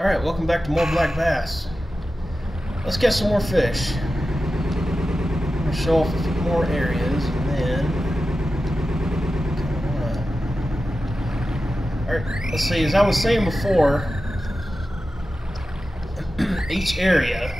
Alright, welcome back to more black bass. Let's get some more fish. I'm gonna show off a few more areas and then. Alright, let's see. As I was saying before, each area,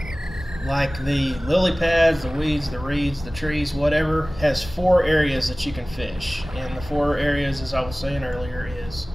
like the lily pads, the weeds, the reeds, the trees, whatever, has four areas that you can fish. And the four areas, as I was saying earlier, is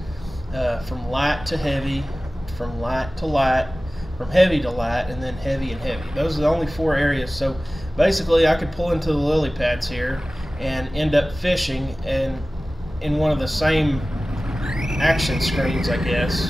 uh, from light to heavy, from light to light, from heavy to light, and then heavy and heavy. Those are the only four areas. So basically, I could pull into the lily pads here and end up fishing and in one of the same action screens, I guess,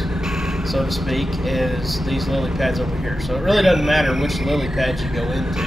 so to speak, as these lily pads over here. So it really doesn't matter which lily pads you go into.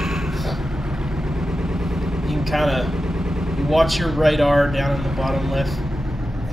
You can kind of watch your radar down in the bottom left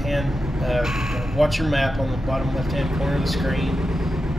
hand uh, watch your map on the bottom left hand corner of the screen.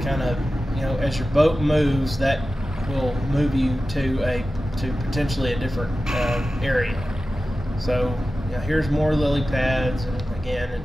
Kind of, you know, as your boat moves, that will move you to a to potentially a different uh, area. So, you know, here's more lily pads, and again, and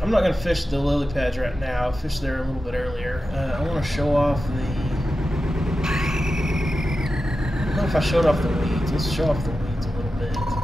I'm not going to fish the lily pads right now. I fished there a little bit earlier. Uh, I want to show off the. I don't know if I showed off the weeds. Let's show off the weeds a little bit.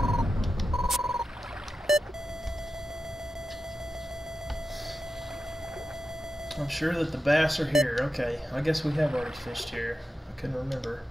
I'm sure that the bass are here. Okay, I guess we have already fished here. I couldn't remember.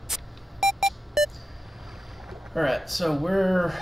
Alright, so we're...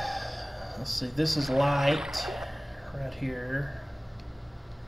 Let's see, this is light right here.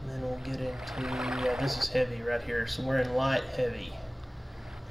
And then we'll get into... Yeah, this is heavy right here. So we're in light heavy.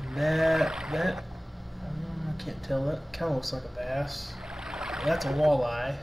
And that... That... I can't tell. That kind of looks like a bass. That's a walleye.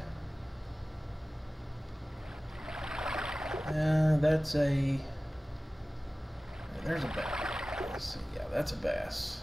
Uh, that's a... There's a bass. Let's see. Yeah, that's a bass.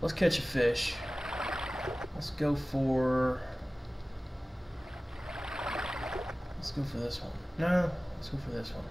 Let's catch a fish. Let's go for. Let's go for this one. No, let's go for this one.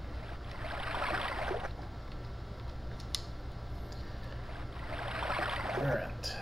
Alright.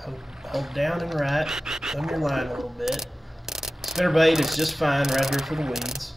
Hold, hold down and right. Thumb your line a little bit. Spinner bait is just fine right here for the weeds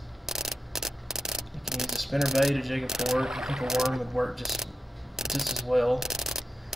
spinner bait, a jig and pork. I think a worm would work just just as well.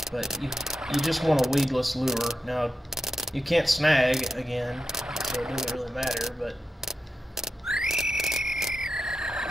But you you just want a weedless lure. Now you can't snag again, so it doesn't really matter. But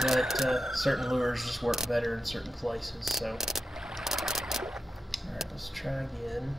but uh, certain lures just work better in certain places. So all right, let's try again.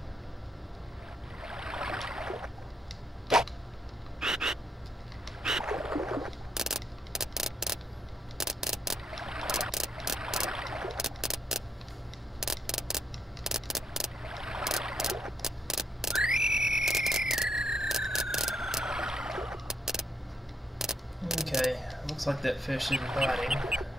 Like that fish is biting.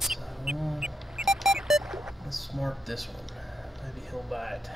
So, let's mark this one. Maybe he'll bite.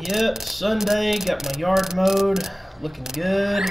Yep, Sunday, got my yard mowed, looking good.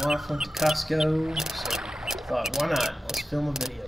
My wife went to Costco, so I thought, why not? Let's film a video.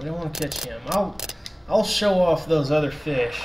We don't want to catch him. I'll I'll show off those other fish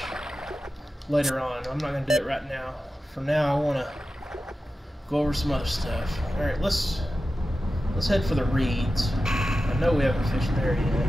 later on. I'm not going to do it right now. For now, I want to go over some other stuff. Alright, let's let's head for the reeds. I know we haven't fished there yet.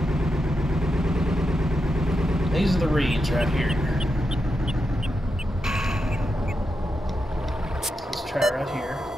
These are the reeds right here. Let's try right here.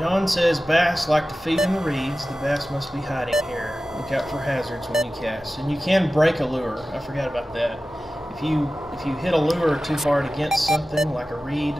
John says bass like to feed in the reeds. The bass must be hiding here. Look out for hazards when you cast. And you can break a lure. I forgot about that. If you if you hit a lure too hard against something like a reed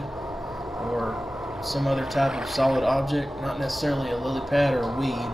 or some other type of solid object, not necessarily a lily pad or a weed,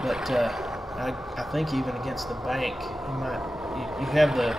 but uh, I, I think even against the bank, you might you, you have the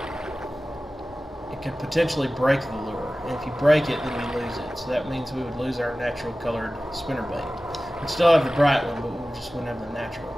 it could potentially break the lure. And if you break it, then we lose it. So that means we would lose our natural colored spinner bait. We'd still have the bright one, but we just wouldn't have the natural.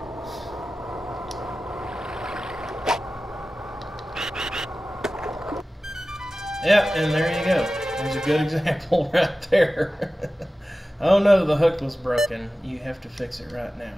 Yep, and there you go. There's a good example right there. oh no, the hook was broken. You have to fix it right now.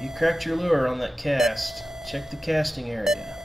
You cracked your lure on that cast. Check the casting area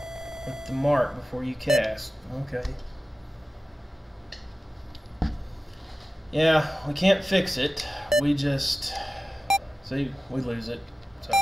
the mark before you cast. Okay. Yeah, we can't fix it. We just see we lose it. So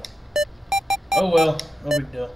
oh well, no big deal.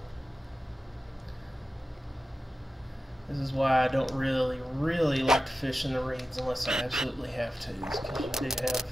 This is why I don't really, really like to fish in the reeds unless I absolutely have to, because you do have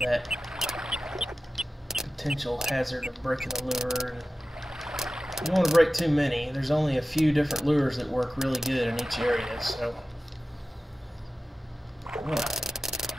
that potential hazard of breaking the lure. You don't want to break too many. There's only a few different lures that work really good in each area, so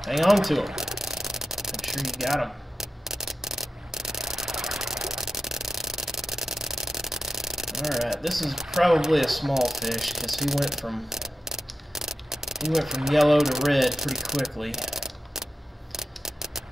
hang on to them. Make sure you got them. Alright, this is probably a small fish because he went from he went from yellow to red pretty quickly.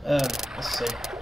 Um, let's see.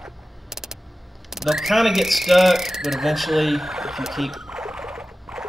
They'll kind of get stuck, but eventually, if you keep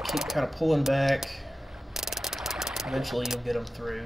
keep kind of pulling back, eventually you'll get them through.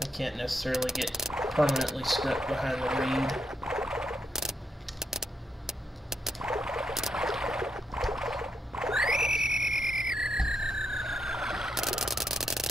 I can't necessarily get permanently stuck behind the reed.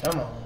Come on.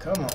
Come on.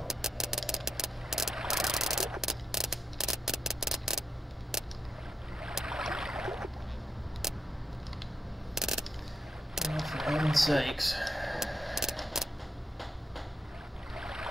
Oh, heaven's sakes.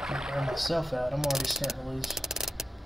I'm burn myself out. I'm already starting to lose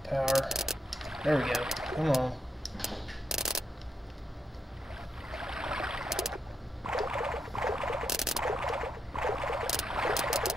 power. There we go. Come on.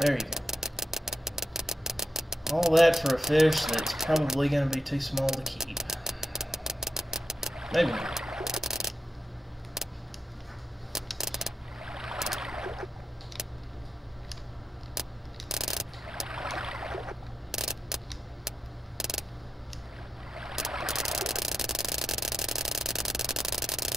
There you go. All that for a fish that's probably going to be too small to keep. Maybe not.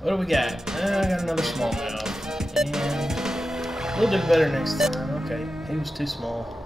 What do we got? Uh, I got another smallmouth. And we'll do better next time. Okay, he was too small.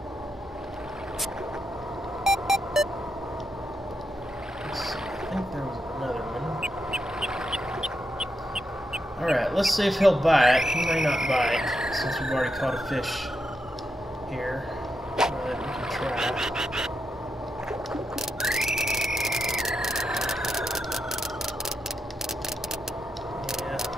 I think there was another one. Alright, let's see if he'll bite. He may not bite, since we've already caught a fish here. But we can try.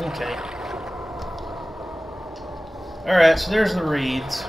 Okay. Alright, so there's the reeds.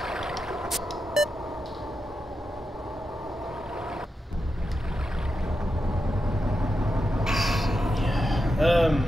Um,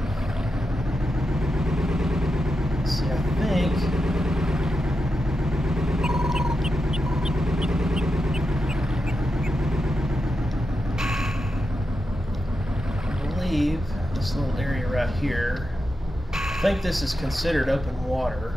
see, I think... I believe this little area right here I think this is considered open water.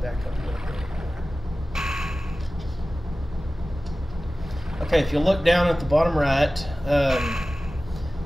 Back up a little bit. Okay, if you look down at the bottom right, um,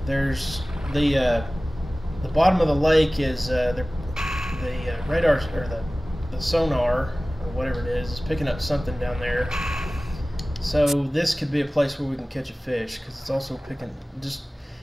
there's the uh, the bottom of the lake is uh, the, the uh, radar or the, the sonar or whatever it is is picking up something down there so this could be a place where we can catch a fish because it's also picking just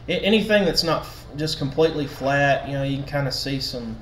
anything that's not just completely flat. You know, you can kind of see some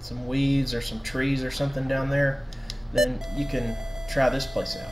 some weeds or some trees or something down there. Then you can try this place out.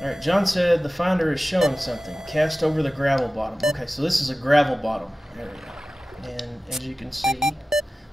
All right, John said the finder is showing something. Cast over the gravel bottom. Okay, so this is a gravel bottom area, and as you can see,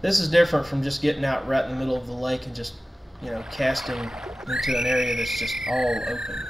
this is different from just getting out right in the middle of the lake and just you know, casting into an area that's just all open.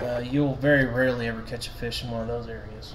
Uh, you'll very rarely ever catch a fish in one of those areas.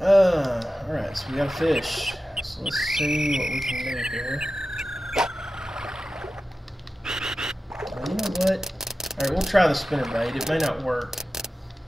Uh, alright, so we got a fish. So let's see what we can do here. Uh, you know what? Alright, we'll try the spinner bait. It may not work.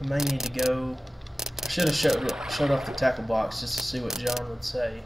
We may need to go... I should have showed, showed off the tackle box just to see what John would say.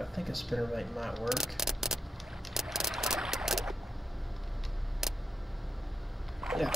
I think a spinner bait might work. Yeah,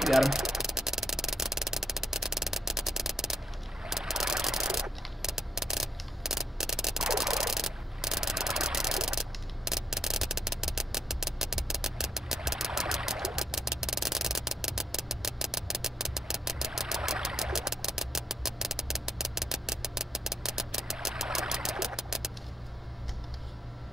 we got him.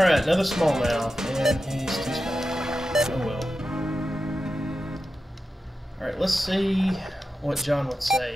Alright, another smallmouth, and he's too small. Oh well. Alright, let's see what John would say.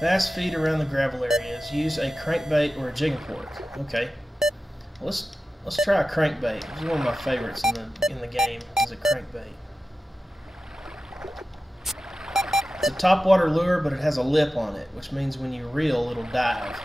Bass feed around the gravel areas. Use a crankbait or a jig and pork. Okay. Let's let's try a crankbait. It's one of my favorites in the in the game. Is a crankbait. It's a topwater lure, but it has a lip on it, which means when you reel, it'll dive.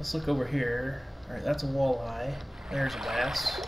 Let's look over here. Alright, that's a walleye. There's a bass.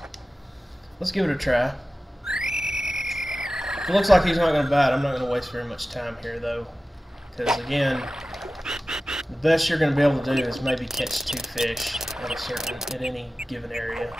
Let's give it a try. If it looks like he's not going to bite, I'm not going to waste very much time here, though. Because, again, the best you're going to be able to do is maybe catch two fish at a certain, at any given area.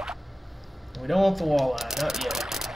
We don't want the walleye, not yet.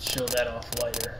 Show that off later.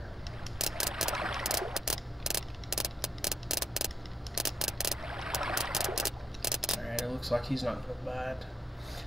Looks like he's not going to bite.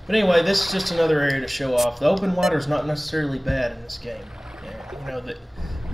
But anyway, this is just another area to show off. The open water is not necessarily bad in this game. Yeah, you know, the,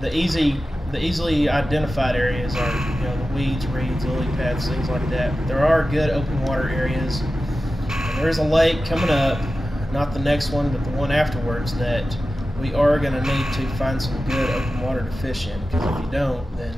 the easy, the easily identified areas are, you know, the weeds, reeds, lily pads, things like that. But there are good open water areas. And there is a lake coming up, not the next one, but the one afterwards that we are going to need to find some good open water to fish in. Because if you don't, then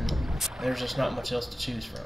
there's just not much else to choose from.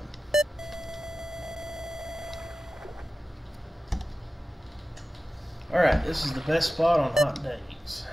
Alright, this is the best spot on hot days.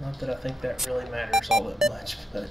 Not that I think that really matters all that much, but...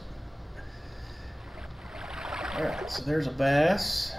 Alright, so there's a bass.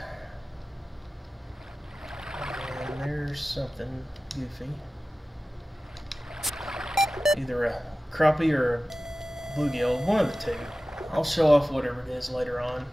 And there's something goofy. Either a crappie or a bluegill, one of the two. I'll show off whatever it is later on.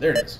There it is.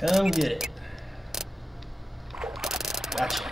Come get it. Gotcha.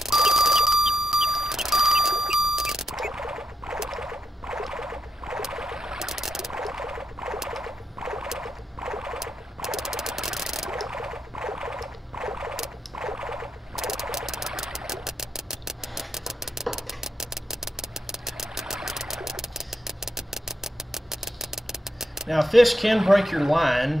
Now, fish can break your line,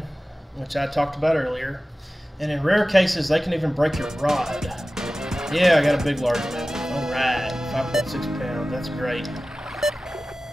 which I talked about earlier, and in rare cases, they can even break your rod. Yeah, I got a big largemouth. All right, 5.6 pounds. That's great.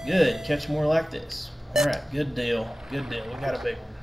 Good. Catch more like this. All right, good deal. Good deal. We got a big one.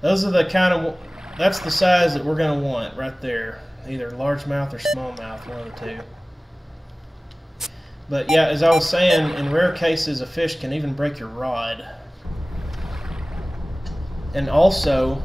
Those are the kind of that's the size that we're going to want right there. Either largemouth or smallmouth, one of the two. But yeah, as I was saying, in rare cases, a fish can even break your rod. And also,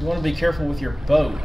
you want to be careful with your boat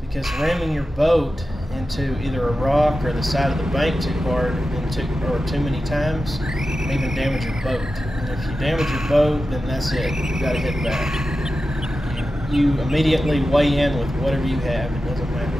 because ramming your boat into either a rock or the side of the bank too hard and too, or too many times can even damage your boat. And if you damage your boat, then that's it. You got to hit back. You, immediately weigh in with whatever you have. It doesn't matter.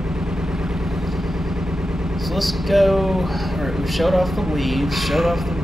So let's go. All right, we showed off the weeds, showed off the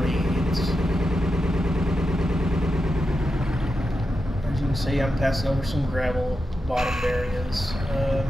can see I'm passing over some gravel bottom areas. Um,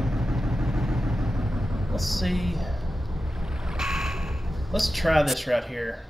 let's see. Let's try this right here.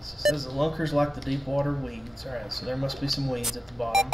Is says the lunkers like the deep water weeds. Alright, so there must be some weeds at the bottom.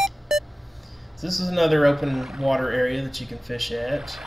So this is another open water area that you can fish at.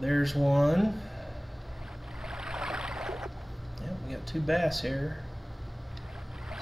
There's one. Yep, we two bass here.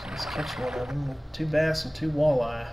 So let's catch one of them. Two bass and two walleye.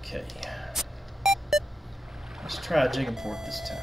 Okay. Let's try a jig and pork this time.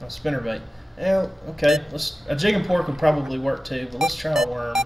Oh, spinnerbait. Yeah, okay. Let's a jig and pork would probably work too, but let's try a worm.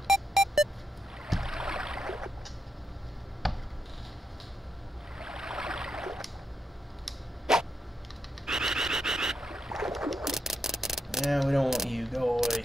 Yeah, we don't want you. Go away.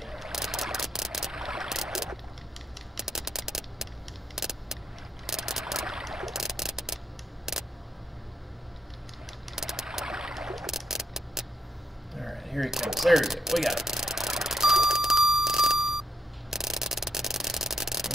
Alright, here he comes. There we go. We got him.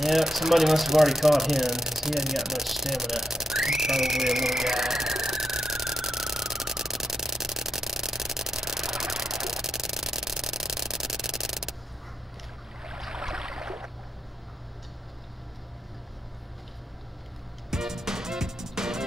Yeah, somebody must have already caught him, because he hasn't got much stamina. He's probably a little guy.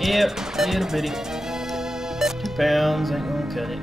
Yep, little bitty. Two pounds ain't gonna cut it.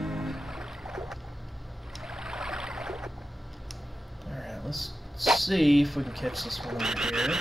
Alright, let's see if we can catch this one over here.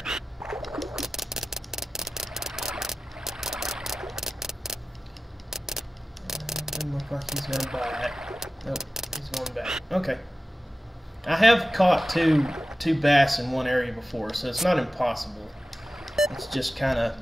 Doesn't look like he's gonna bite. Nope, he's going back. Okay. I have caught two two bass in one area before, so it's not impossible. It's just kind of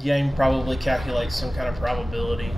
game probably calculates some kind of probability.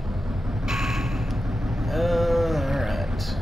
Uh, alright.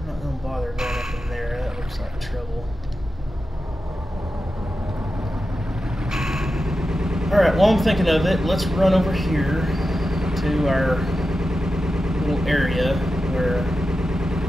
I'm not gonna bother going up in there, that looks like trouble. Alright, while I'm thinking of it, let's run over here to our little area where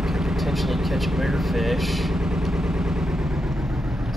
we could potentially catch a bigger fish.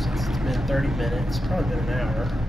Since it's been 30 minutes, probably been an hour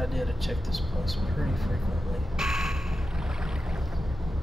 idea to check this place pretty frequently.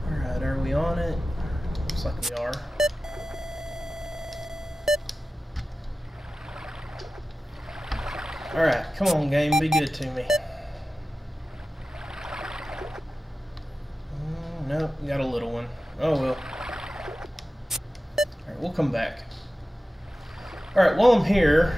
Alright, are we on it? Looks like we are. Alright, come on game, be good to me. Mm, no, got a little one. Oh well. Alright, we'll come back. Alright, while I'm here,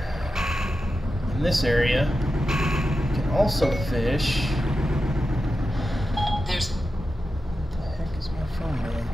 in this area, also fish. There's. What the heck is my phone doing?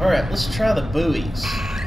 All right, let's try the buoys.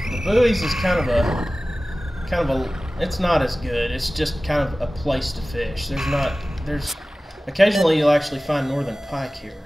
The buoys is kind of a, kind of a. It's not as good. It's just kind of a place to fish. There's not. There's. Occasionally, you'll actually find northern pike here.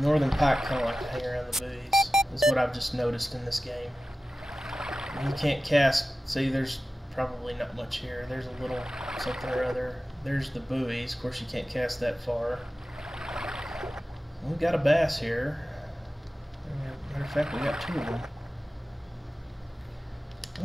Northern pike kind of like to hang around the buoys. Is what I've just noticed in this game. You can't cast. See, there's probably not much here. There's a little something or other. There's the buoys. Of course, you can't cast that far. We've got a bass here. Matter of fact, we got two of them.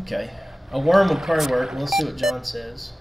Okay. A worm would probably work. Let's see what John says.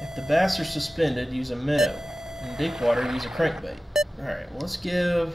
If the bass are suspended, use a minnow. Deep water, use a crankbait. Alright, well, let's give...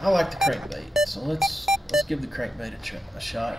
I like the crankbait, so let's let's give the crankbait a, a shot.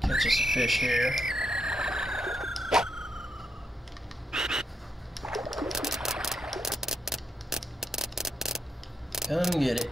Catch us a fish here. Come get it.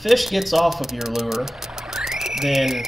Fish gets off of your lure, then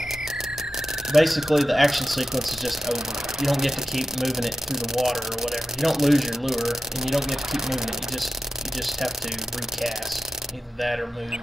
basically the action sequence is just over. You don't get to keep moving it through the water or whatever. You don't lose your lure, and you don't get to keep moving it. You just you just have to recast, either that or move.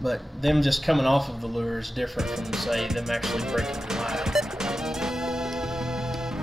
But them just coming off of the lure is different from say them actually breaking the line.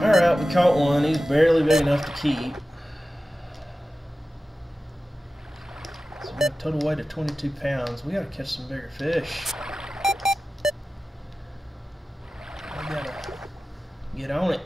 Alright, we caught one. He's barely big enough to keep. So we got a total weight of 22 pounds. We gotta catch some bigger fish. We gotta get on it.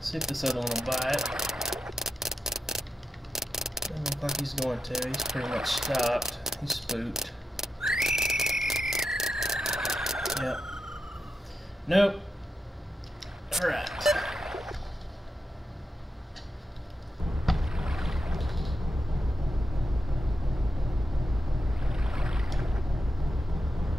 See if this other one will bite. Doesn't look like he's going to. He's pretty much stopped. He's spooked. Yep. Nope. Alright.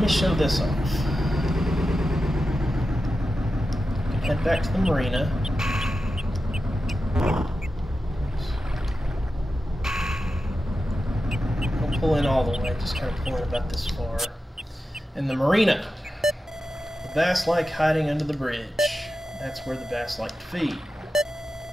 Me show this off. Head back to the marina. Don't pull in all the way, just kind of pull in about this far. In the marina, the bass like hiding under the bridge. That's where the bass like to feed.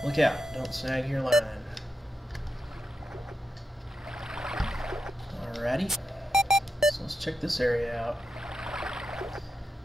Look out, don't snag your line. Alrighty, so let's check this area out.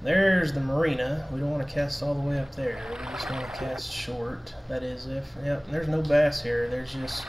There's the marina. We don't want to cast all the way up there. We just want to cast short. That is if, yep, there's no bass here. There's just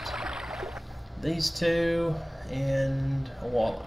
these two and a walleye.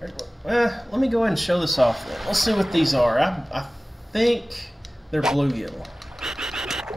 Well, eh, let me go ahead and show this off then. Let's see what these are. I, I think they're bluegill,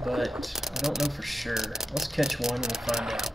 but I don't know for sure. Let's catch one and we'll find out.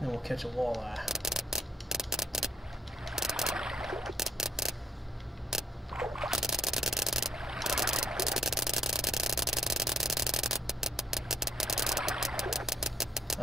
Then we'll catch a walleye.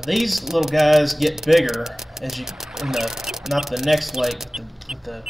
These little guys get bigger as you in the not the next lake, but the, but the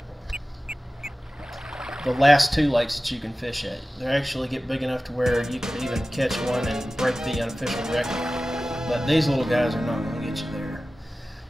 the last two lakes that you can fish at. They actually get big enough to where you could even catch one and break the unofficial record. But these little guys are not going to get you there.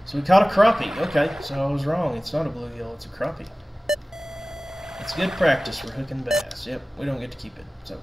So we caught a crappie. Okay, so I was wrong. It's not a bluegill, it's a crappie. It's good practice for hooking bass. Yep, we don't get to keep it. So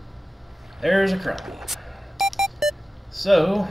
there's a crappie. So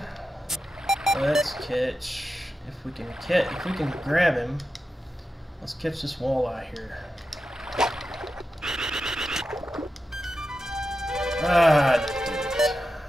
let's catch if we can catch if we can grab him. Let's catch this walleye here. Ah.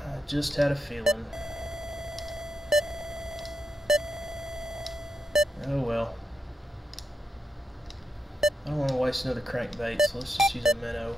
I just had a feeling. Oh well. I don't want to waste another crankbait, so let's just use a minnow.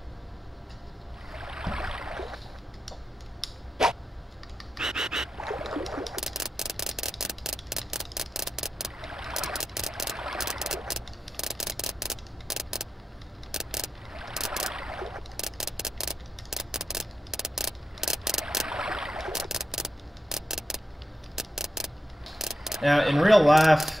Now, in real life,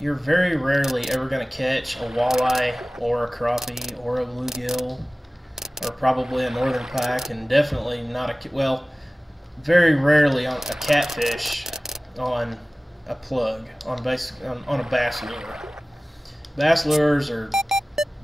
you're very rarely ever going to catch a walleye or a crappie or a bluegill or probably a northern pike and definitely not a, well, very rarely on a catfish on a plug, on, basic, on, on a bass lure. Bass lures are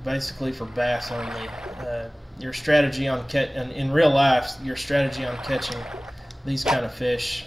basically for bass only. Uh, your strategy on and in real life, your strategy on catching these kind of fish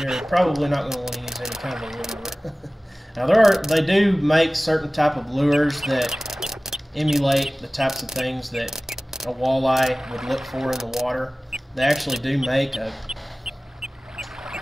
you're probably not going to want to use any kind of a lure. now there are, they do make certain type of lures that emulate the types of things that a walleye would look for in the water. They actually do make a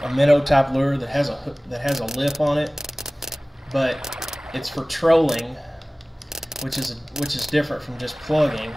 a minnow type lure that has a that has a lip on it, but it's for trolling, which is a, which is different from just plugging.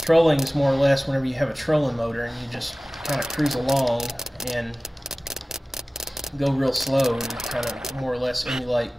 Trolling is more or less whenever you have a trolling motor and you just kind of cruise along and go real slow and kind of more or less emulate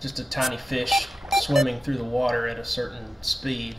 just a tiny fish swimming through the water at a certain speed.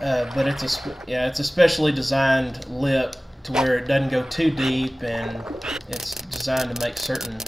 Uh, but it's a yeah, it's a specially designed lip to where it doesn't go too deep, and it's designed to make certain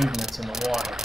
movements in the water.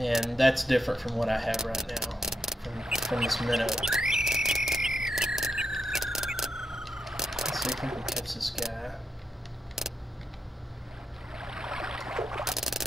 And that's different from what I have right now from, from this minnow. Let's see if we can catch this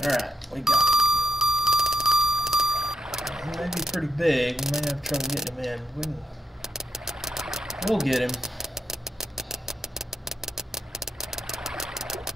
Alright, we got it. may be pretty big. We may have trouble getting him in. We can, we'll get him.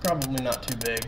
Probably not too big.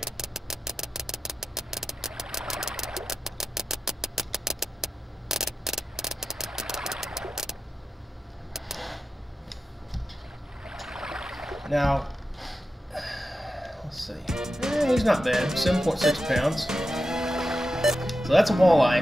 Now, see. Eh, he's not bad. 7.6 pounds. So that's a walleye.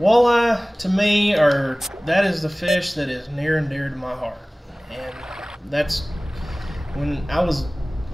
Walleye, to me, are that is the fish that is near and dear to my heart. And that's when I was,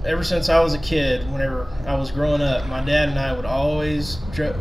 ever since I was a kid, whenever I was growing up, my dad and I would always,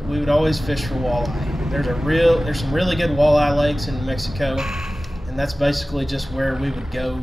we would always fish for walleye. There's a real, there's some really good walleye lakes in Mexico, and that's basically just where we would go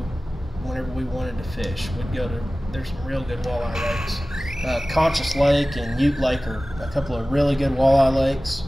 whenever we wanted to fish. We'd go to, there's some real good walleye lakes. Uh, Conchas Lake and Ute Lake are a couple of really good walleye lakes.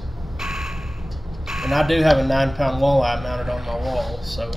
And I do have a nine pound walleye mounted on my wall, so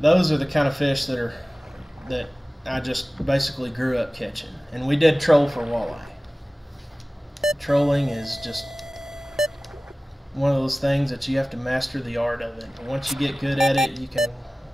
those are the kind of fish that are that I just basically grew up catching. And we did troll for walleye. Trolling is just one of those things that you have to master the art of it. But once you get good at it, you can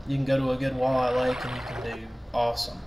you can go to a good walleye lake and you can do awesome.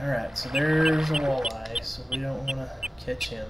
Alright, so there's a walleye, so we don't want to catch him.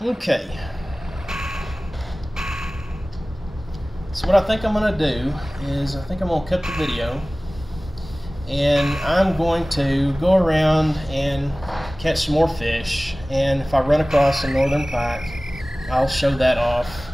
Okay. So what I think I'm going to do is I think I'm going to cut the video and I'm going to go around and catch some more fish and if I run across a northern pike I'll show that off.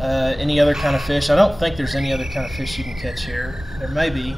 Uh, any other kind of fish? I don't think there's any other kind of fish you can catch here. There may be,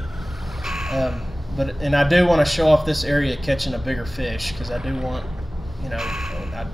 um, but and I do want to show off this area catching a bigger fish because I do want, you know, I,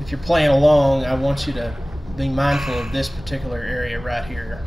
if you're playing along, I want you to be mindful of this particular area right here.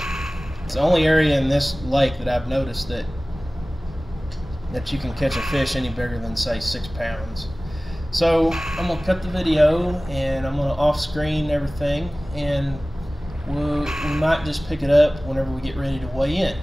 It's the only area in this lake that I've noticed that that you can catch a fish any bigger than say six pounds. So I'm gonna cut the video and I'm gonna off screen everything and we'll, we might just pick it up whenever we get ready to weigh in.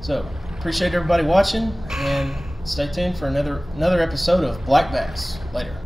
So appreciate everybody watching and stay tuned for another another episode of Black Bass. Later.